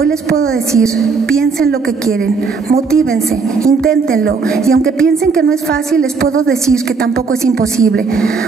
Hoy les puedo decir, piensen lo que quieren, motívense, inténtenlo y aunque piensen que no es fácil, les puedo decir que tampoco es imposible,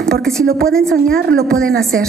porque si lo pueden soñar, lo pueden hacer.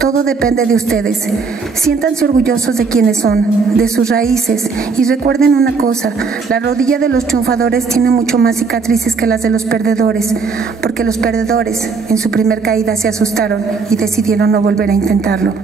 Todo depende de ustedes. Siéntanse orgullosos de quienes son, de sus raíces y recuerden una cosa, la rodilla de los triunfadores tiene mucho más cicatrices que las de los perdedores, porque los perdedores en su primer caída se asustaron y decidieron no volver a intentarlo.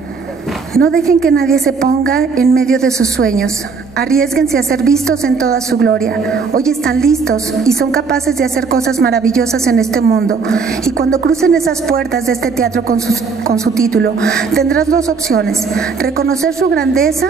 No dejen que nadie se ponga en medio de sus sueños. Arriesguense a ser vistos en toda su gloria. Hoy están listos y son capaces de hacer cosas maravillosas en este mundo. Y cuando crucen esas puertas de este teatro con su, con su título, tendrás dos opciones. Reconocer su grandeza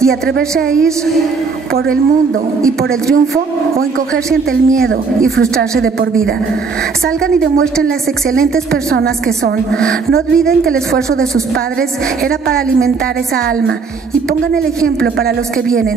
y atreverse a ir por el mundo y por el triunfo o encogerse ante el miedo y frustrarse de por vida. Salgan y demuestren las excelentes personas que son. No olviden que el esfuerzo de sus padres era para alimentar esa alma y pongan el ejemplo para los que vienen,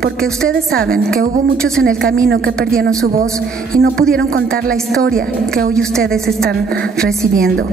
porque ustedes saben que hubo muchos en el camino que perdieron su voz y no pudieron contar la historia que hoy ustedes están recibiendo.